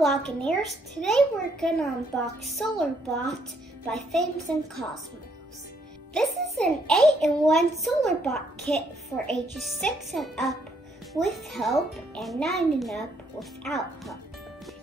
Blogineers. Today we're gonna unbox SolarBot by Thames and Kosmos. This is an 8-in-1 SolarBot kit for ages 6 and up with help and 9 and up without help.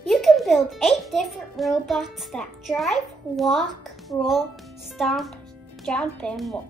You can build 8 different robots that drive, walk, roll, stomp, jump, and more.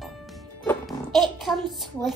It comes with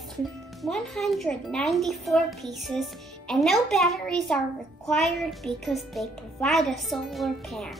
194 pieces and no batteries are required because they provide a solar panel.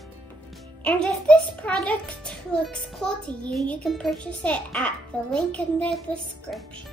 And if this product looks cool to you, you can purchase it at the link in the description.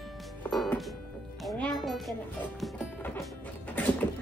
And now we're gonna open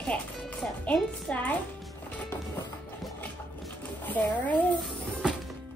Okay, so inside there is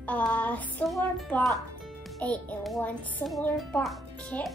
a solar bot 8-in-1 solar bot kit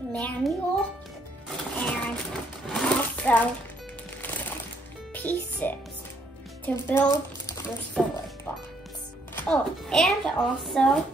manual and also pieces to build your solar bots. Oh, and also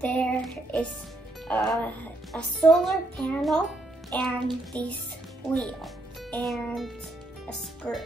there is a, a solar panel and these wheel and a screw.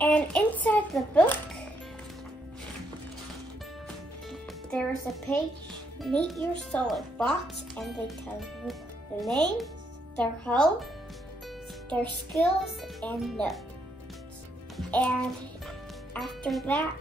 And inside the book, there is a page, Meet Your Solar Bots, and they tell you the names, their help, their skills, and notes. And after that,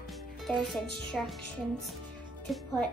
there's instructions to put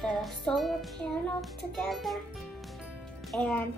the solar panel together and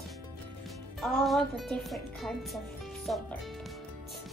all the different kinds of solar panels.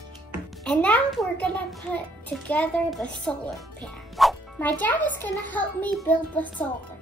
And now we're gonna put together the solar panel. My dad is gonna help me build the solar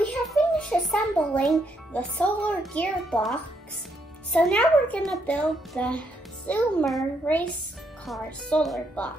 We have finished assembling the solar gearbox. So now we're gonna build the Zoomer race car solar bot.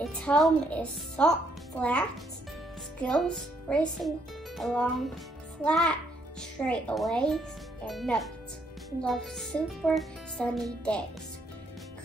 Its home is salt flats, skills racing along flat straightaways, and nuts. Love super sunny days,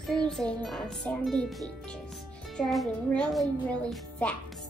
cruising on sandy beaches, driving really, really fast.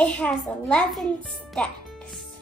It has 11 steps.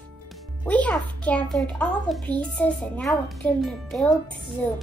We have gathered all the pieces and now we're gonna build Zoom.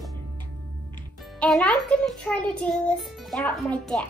And I'm gonna try to do this without my dad.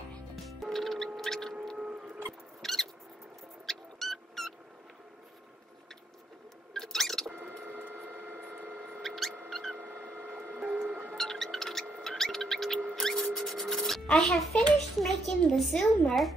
I have finished making the zoomer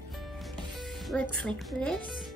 looks like this.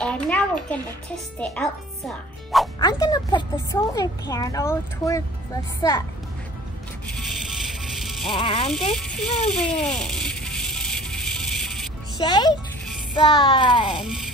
And now we're gonna test it outside. I'm gonna put the solar panel towards the sun. And it's moving. Shake, sun.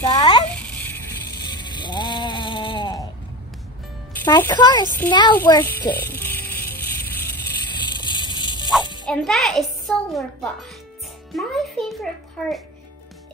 Sun, yay. My car is now working. And that is Solar Bot. My favorite part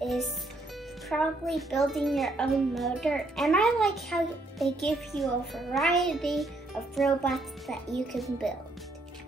is probably building your own motor. And I like how they give you a variety of robots that you can build.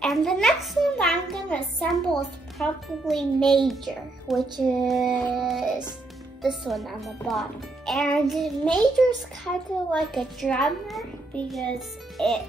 And the next one that I'm gonna assemble is probably Major, which is this one on the bottom. And Major's kind of like a drummer because it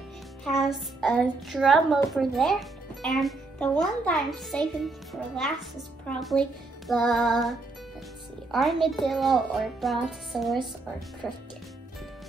has a drum over there and the one that I'm saving for last is probably the, let's see, armadillo or brontosaurus or cricket.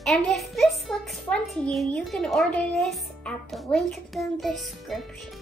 And if this looks fun to you, you can order this at the link in the description.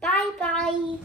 Bye bye.